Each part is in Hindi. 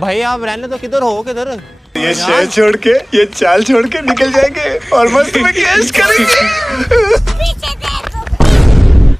भाई आप रहने तो किधर हो किधर? ये शहर छोड़ के ये चाल छोड़ के निकल जाएँगे और मस्त में कैश करेंगे।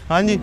हाँ जी।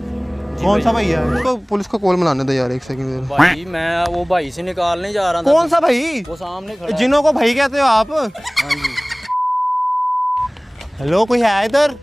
कौन सा भैया है? इसको पुलिस को कॉल मिलाने दो यार एक सेकंड भाई मैं वो भाई से निकालने जा रहा था। कौन सा भाई? वो सामने खड़ा है। जिन्हों को भाई कहते हो आप? हाँ जी। हेलो कोई है इधर?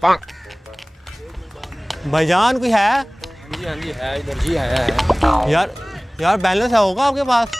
भाईजान कोई है? हाँ जी हाँ जी है इधर जी है, है। यार यार बैलेंस है होगा आपके पास?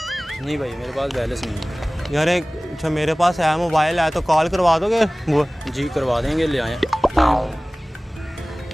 नहीं भाई मेरे पास बैलेंस नहीं है। यार एक अच्छा मेरे पास है मोबाइल है तो कॉल करवा दोगे? वो जी करवा देंगे ले आए।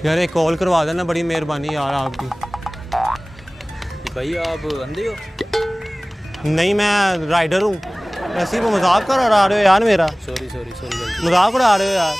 यार एक कॉल करवा देना बड़ी मेहरबानी यार आपकी। भाई आप अंधे हो? नहीं मैं राइडर हूँ। ऐसे ही वो मज़ाक कर रहे हो यार मेरा। सॉरी सॉरी सॉरी मज़ाक उड़ा रहे हो यार।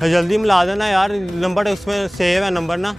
सॉरी जल्दी मिला देना यार नंबर उसमें सेव है नंबर ना।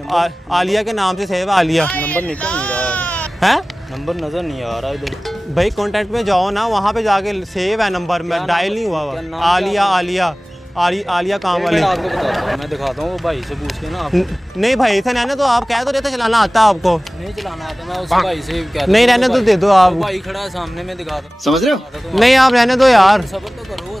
आ, आलिया के नाम से सेव है आलिया। नंबर निकल नहीं रहा। है? नंबर नज़र नहीं आ रहा इधर। भाई कॉन्टैक्ट में जाओ ना वहाँ पे जाके सेव है नंबर मैं। डायल नहीं हुआ हुआ। आलिया आलिया। आली आलिया काम वाली। आपको बताता हूँ मैं दिखाता हूँ भाई से पूछ के ना आप। न- नहीं भाई से रहने तो आप कह तो रहते चलाना आता है आपको। नहीं चलाना आता मैं उस भाई से कहता नहीं रहने तो दे दो आप। भाई खड़ा है सामने में दिखाता हूँ। समझ रहे हो? नहीं आप रहने दो यार। सबर तो करो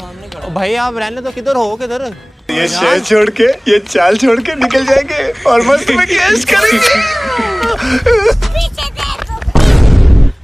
सामने खड़ा भाई आप रहने तो किधर हो किधर? ये शहर छोड़ के ये चाल छोड़ के निकल जाएँगे और मस्त में करेंगे।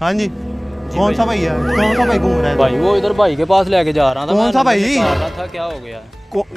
हाँ जी कौन सा भैया है कौन सा भाई घूम रहा है भाई वो इधर भाई के पास लेके जा रहा था कौन सा भाई? था क्या हो गया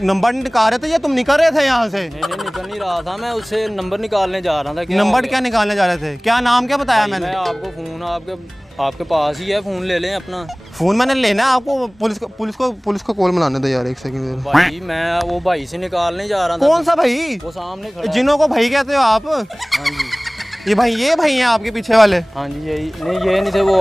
नंबर निकाल रहे थे या तुम निकल रहे थे यहाँ से नहीं नहीं निकल नहीं रहा था मैं उससे नंबर निकालने जा रहा था क्या नंबर? क्या निकालने जा रहे थे क्या नाम क्या बताया मैंने मैं आपको फ़ोन आपके आपके पास ही है फ़ोन ले लें अपना फ़ोन मैंने लेना है आपको पुलिस को पुलिस को पुलिस को कॉल मिलाने दो यार एक सेकंड भाई मैं वो भाई से निकालने जा रहा था कौन सा भाई वो सामने जिन्हों को भाई कहते हो आप हाँ जी ये भाई ये भाई हैं आपके पीछे वाले? हाँ जी यही नहीं ये नहीं थे वो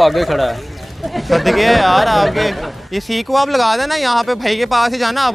आगे खड़ा है। सदके यार आगे ये सीख को आप लगा देना यहाँ पे भाई के पास ही जाना आप।